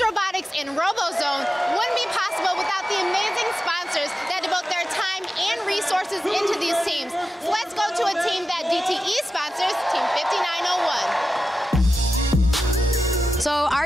Robotics and RoboZone wouldn't be possible without the amazing sponsors that devote their time and resources into these teams. So let's go to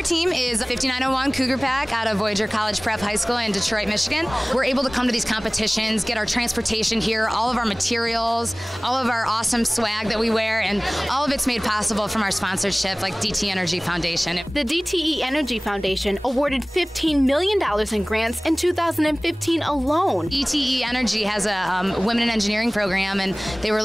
our team is 5901 Cougar Pack out of Voyageur College Prep High School in Detroit, Michigan. We're able to come to these competitions, get our transportation here, all of our materials, all of our awesome swag that we wear, and all of it's made possible from our sponsorship like DTE Energy Foundation. The DTE Energy Foundation awarded $15 million in grants in 2015 alone. DTE Energy has a um, women in engineering program, and they were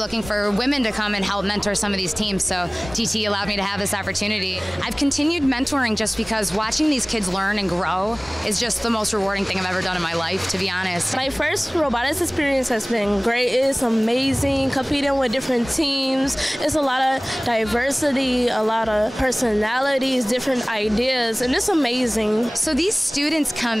looking for women to come and help mentor some of these teams. So DTE allowed me to have this opportunity. I've continued mentoring just because watching these kids learn and grow is just the most rewarding thing I've ever done in my life, to be honest. My first robotics experience has been great. It's amazing competing with different teams. It's a lot of diversity, a lot of personalities, different ideas, and it's amazing. So these students come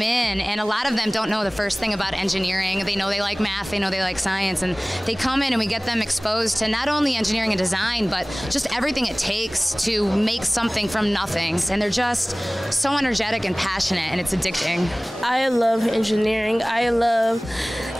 in, and a lot of them don't know the first thing about engineering. They know they like math, they know they like science, and they come in and we get them exposed to not only engineering and design, but just everything it takes to make something from nothing and they're just so energetic and passionate, and it's addicting. I love engineering. I love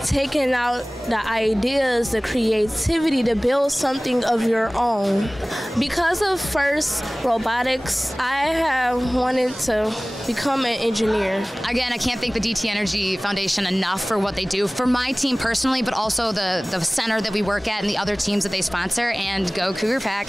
taking out the ideas, the creativity to build something of your own. Because of FIRST Robotics, I have wanted to become an engineer. Again, I can't thank the DTE Energy Foundation enough for what they do for my team personally, but also the, the center that we work at and the other teams that they sponsor, and go Cougar Pack.